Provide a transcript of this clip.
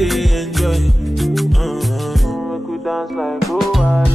they enjoy. Uh-huh. Make could dance like oh. I